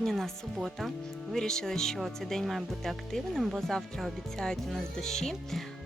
нас субота. Вирішили, що цей день має бути активним, бо завтра обіцяють у нас дощі.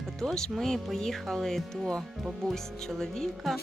Отож, ми поїхали до бабусі чоловіка,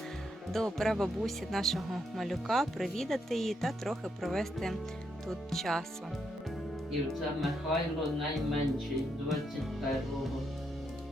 до прабабусі нашого малюка, провідати її та трохи провести тут часу. І це Михайло найменший 21-го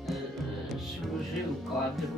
е, е, служив кадру,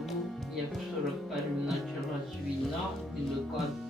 як в 41-му почалась війна, і до кадру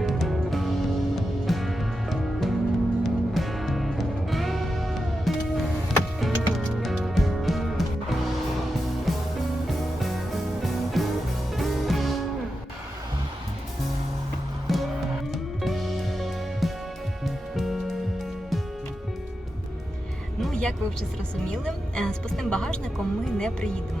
як ви вже зрозуміли, е, з пустим багажником ми не приїдемо.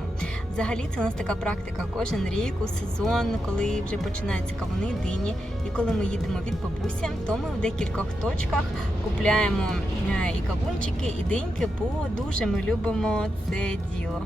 Взагалі, це у нас така практика кожен рік у сезон, коли вже починаються кавуни, дині. І коли ми їдемо від бабусі, то ми в декількох точках купляємо е, і кавунчики, і диньки, бо дуже ми любимо це діло.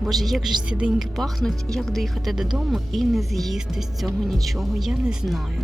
Боже, як же ж ці диньки пахнуть, як доїхати додому і не з'їсти з цього нічого, я не знаю.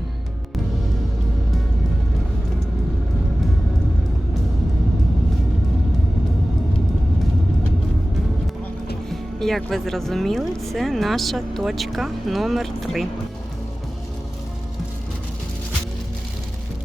Як ви зрозуміли, це наша точка номер 3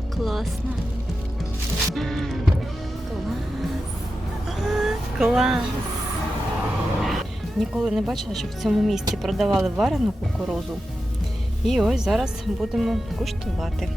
Класно. Клас. Клас. Ніколи не бачила, щоб в цьому місці продавали варену кукурузу. І ось зараз будемо куштувати.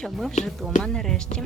Що, ми вже вдома нарешті.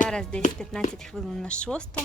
Зараз десь 15 хвилин на шосту.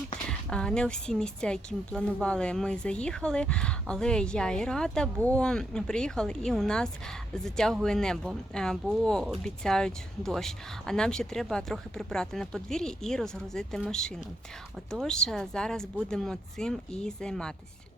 Не всі місця, які ми планували, ми заїхали, але я і рада, бо приїхали і у нас затягує небо, бо обіцяють дощ. А нам ще треба трохи прибрати на подвір'ї і розгрузити машину. Отож, зараз будемо цим і займатися.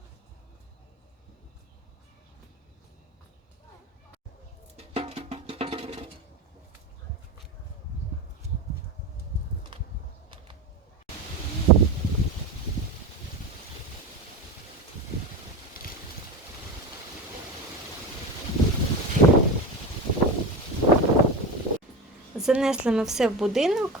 Занесли ми все в будинок,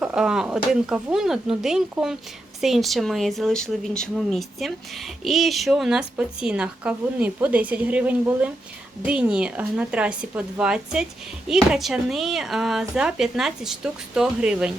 один кавун, одну диньку, все інше ми залишили в іншому місці. І що у нас по цінах? Кавуни по 10 гривень були, дині е, на трасі по 20 і качани за 15 штук 100 гривень.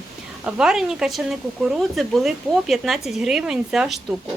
Варені качани кукурудзи були по 15 гривень за штуку.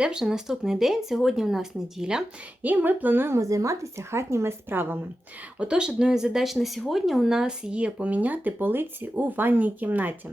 Це вже наступний день, сьогодні в нас неділя, і ми плануємо займатися хатніми справами. Отож, одною з задач на сьогодні у нас є поміняти полиці у ванній кімнаті.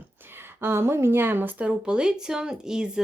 Ми міняємо стару полицю із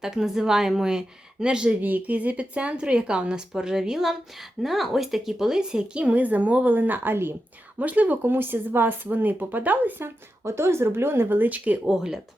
так називаємої нержавійки з епіцентру, яка у нас поржавіла, на ось такі полиці, які ми замовили на Алі. Можливо, комусь із вас вони попадалися, отож зроблю невеличкий огляд.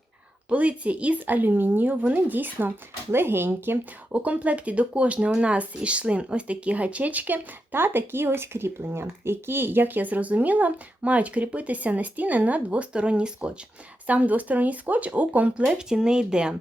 Полиці із алюмінію, вони дійсно легенькі. У комплекті до кожної у нас йшли ось такі гачечки та такі ось кріплення, які, як я зрозуміла, мають кріпитися на стіни на двосторонній скотч. Сам двосторонній скотч у комплекті не йде,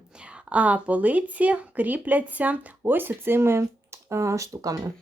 а полиці кріпляться ось оцими е, штуками.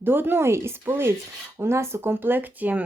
До одної із полиць у нас у комплекті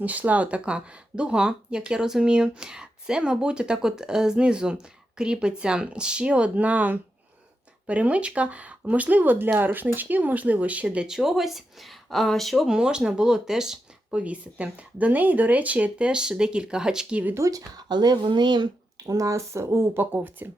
йшла отака дуга, як я розумію. Це, мабуть, так от е, знизу кріпиться ще одна перемичка, можливо, для рушничків, можливо, ще для чогось, щоб можна було теж повісити. До неї, до речі, теж декілька гачків йдуть, але вони у нас у упаковці.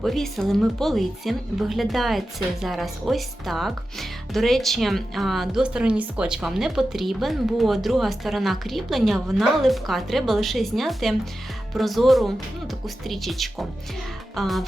Повісили ми полиці. Виглядає це зараз ось так. До речі, двосторонній скотч вам не потрібен, бо друга сторона кріплення вона липка. Треба лише зняти прозору ну, таку стрічечку.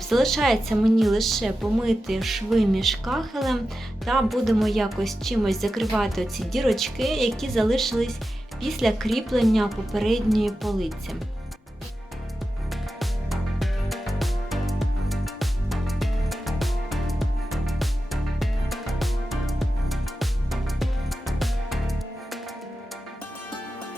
Залишається мені лише помити шви між кахелем та будемо якось чимось закривати оці дірочки, які залишились після кріплення попередньої полиці.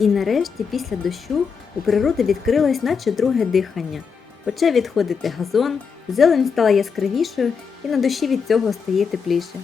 І нарешті, після дощу, у природи відкрилось наче друге дихання. Почав відходити газон, зелень стала яскравішою і на душі від цього стає тепліше.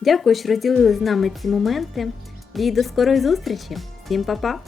Дякую, що розділили з нами ці моменти. І до скорої зустрічі! Всім па-па!